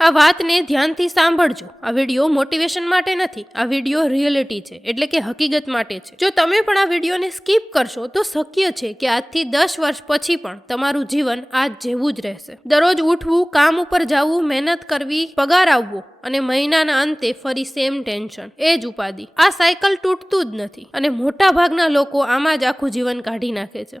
આ વાતને ધ્યાનથી સાંભળજો. આ વીડિયો મોટિવેશન માટે નથી, આ વીડિયો રિયલિટી છે, એટલે કે હકીકત માટે છે. જો તમે પણ આ વિડીયોને સ્કીપ કરશો, તો શક્ય છે કે આજથી દસ વર્ષ પછી પણ તમારું જીવન આજ જેવું જ રહેશે. દરરોજ ઉઠવું, કામ ઉપર જવું, મહેનત કરવી, પગાર આવવો અને મહિનાના અંતે ફરી સેમ ટેન્શન એ જ ઉપાધિ. આ સાયકલ તૂટતું જ નથી અને મોટા ભાગના લોકો આમાં જ આખું જીવન કાઢી નાખે છે.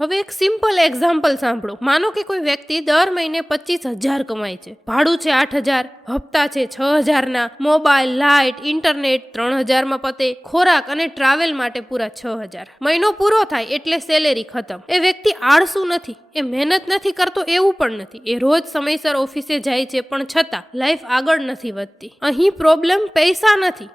હવે એક સિમ્પલ એક્ઝામ્પલ સાંભળો. માનો કે કોઈ વ્યક્તિ દર મહિને પચીસ હજાર કમાય છે. ભાડું છે આઠ હજાર હપ્તા છે છ હજારના, મોબાઈલ, લાઇટ, ઇન્ટરનેટ ત્રણ હજારમાં પતે, ખોરાક અને ટ્રાવેલ માટે પૂરા છ હજાર. મહિનો પૂરો થાય એટલે સેલેરી ખતમ. એ વ્યક્તિ આળસુ નથી, એ મહેનત નથી કરતો એવું પણ નથી. એ રોજ સમયસર ઓફિસે જાય છે પણ છતાં લાઈફ આગળ નથી વધતી. અહીં પ્રોબ્લેમ પૈસા નથી.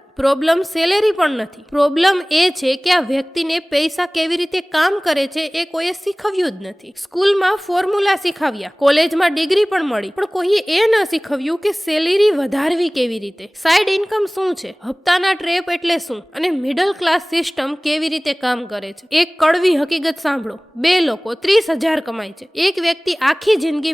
પ્રોબ્લેમ સેલેરી પણ નથી. પ્રોબ્લેમ એ છે કે આ વ્યક્તિને પૈસા કેવી રીતે કામ કરે છે એ કોઈએ શીખવ્યું જ નથી. સ્કૂલમાં ફોર્મ્યુલા શીખવ્યા. કોલેજમાં ડિગ્રી પણ મળી. પણ કોઈએ એ ન શીખવ્યું કે સેલેરી વધારવી કેવી રીતે? સાઈડ ઇન્કમ શું છે? હપ્તાના ટ્રેપ એટલે શું? અને મિડલ ક્લાસ સિસ્ટમ કેવી રીતે કામ કરે છે? એક કડવી હકીકત સાંભળો. બે લોકો ત્રીસ હજાર કમાય છે. એક વ્યક્તિ આખી જિંદગી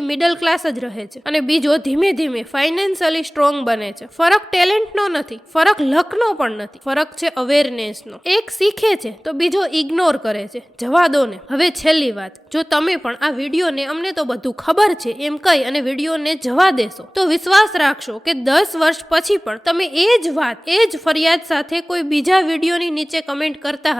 મિડલ ક્લાસ જ રહે છે. અને બીજો ધીમે ધીમે ફાઇનાન્શિયલી સ્ટ્રોંગ બને છે. ફરક ટેલેન્ટનો નથી. ફરક લકનો પણ નથી. ફરક છે અવેરનેસનો એક શીખે છે, તો બીજો ઇગ્નોર કરે છે. જવા દો ને. હવે છેલ્લી વાત. જો તમે પણ આ વિડીયોને અમને તો બધું ખબર છે, એમ કહી અને વિડીયોને જવા દેશો, તો વિશ્વાસ રાખશો કે દસ વર્ષ પછી પણ તમે એ જ વાત, એ જ ફરિયાદ સાથે કોઈ બીજા વિડીયોની નીચે કમેન્ટ કરતા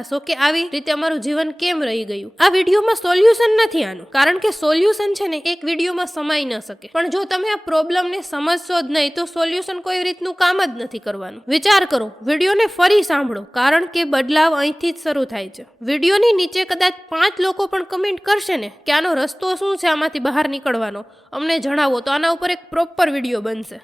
હશો કે આવી રીતે અમારું જીવન કેમ રહી ગયું? આ વિડીયોમાં સોલ્યુશન નથી આનું. કારણ કે સોલ્યુશન છે ને, એક વિડીયોમાં સમાઈ ન શકે. પણ જો તમે આ પ્રોબ્લેમને સમજશો જ નહીં, તો સોલ્યુશન કોઈ રીતનું કામ જ નથી કરવાનું. વિચાર કરો. વિડીયોને ફરી સાંભળો, કારણ કે બદલાવ અહીંથી જ શરૂ થાય છે. વિડીયોની નીચે કદાચ પાંચ લોકો પણ કમેન્ટ કરશે ને, કે આનો રસ્તો શું છે આમાંથી બહાર નીકળવાનો. અમને જણાવો તો આના ઉપર એક પ્રોપર વીડિયો બનશે.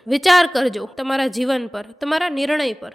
વિચાર કરજો તમારા જીવન પર, તમારા નિર્ણય પર.